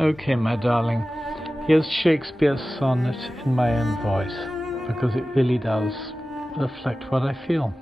Okay, my darling, here's Shakespeare's sonnet in my own voice, because it really does reflect what I feel.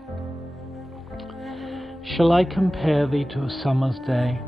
Shall I compare thee to a summer's day?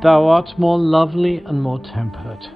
Thou art more lovely and more temperate.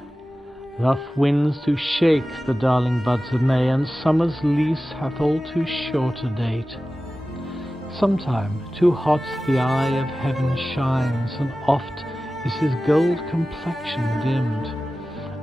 Rough winds do shake the darling buds of May, and summer's lease hath all too short a date. Sometime too hot the eye of heaven shines, and oft is his gold complexion dimmed,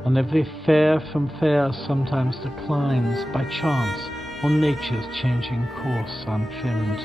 and every fair from fair sometimes declines by chance or nature's changing course untrimmed.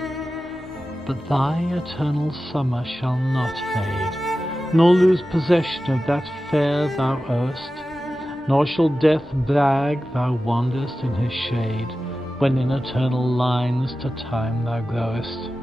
But thy eternal summer shall not fade, nor lose possession of that fair thou erst, nor shall death brag thou wanderest in his shade, when in eternal lines to time thou growest.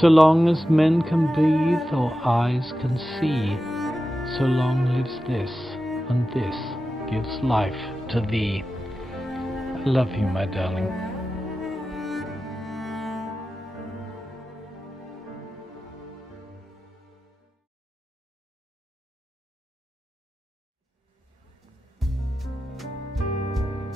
So long as men can breathe or eyes can see, so long lives this, and this gives life to thee. I love you, my darling.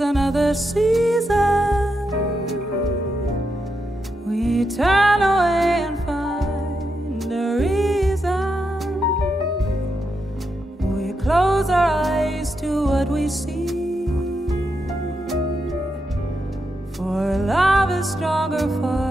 Another season. We turn away and find a reason. We close our eyes to what we see. For love is stronger far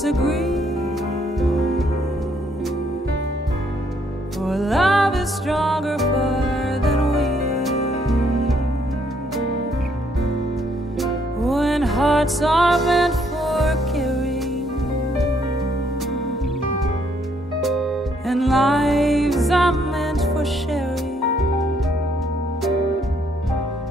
disagree. For love is stronger far than we. When hearts are meant for caring. and lives are meant for sharing,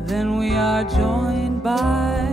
then we are joined by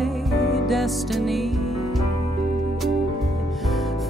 destiny.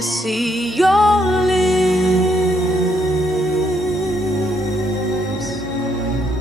See your lips,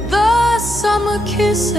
the summer kisses,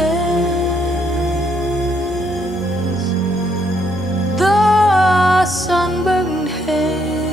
the sunburned hands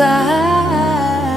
I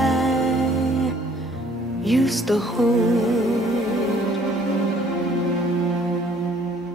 used to hold.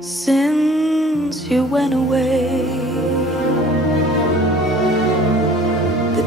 Since you went away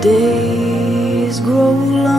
days grow long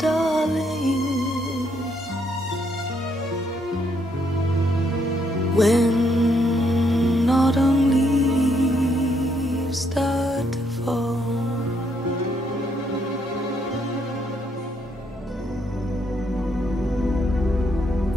darling. When autumn leaves start to fall.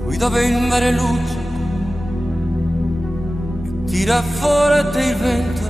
qui dove il mare luce e tira fuori te il vento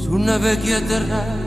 su una vecchia terrazza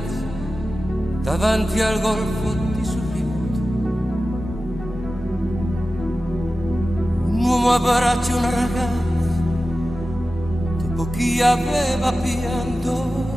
davanti al golfo di Sorrento. L'ultimo abbraccio una ragazza dopo chi aveva pianto.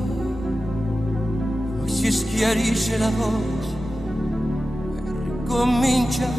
Poi si schiarisce la voce e ricomincia il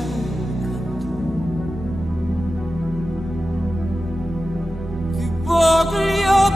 canto. Ti voglio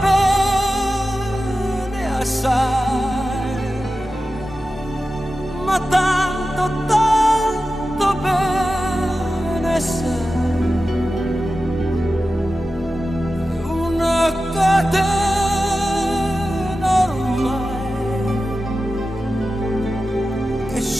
bene assai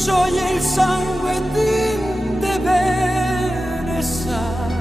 scioglie il sangue di te bene sai.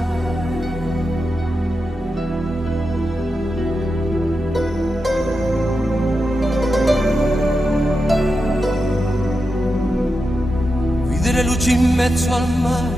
Vidi le luci in mezzo al mare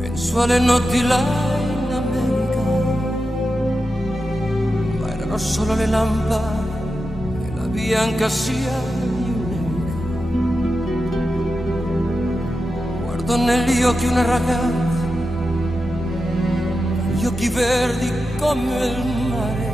penso alle notti là in America. Ma erano solo le lampade e la bianca sia guardo negli occhi una ragazza gli occhi verdi come il mare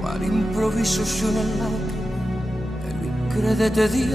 quale improvviso uscì una lacrima e lui credete di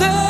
catena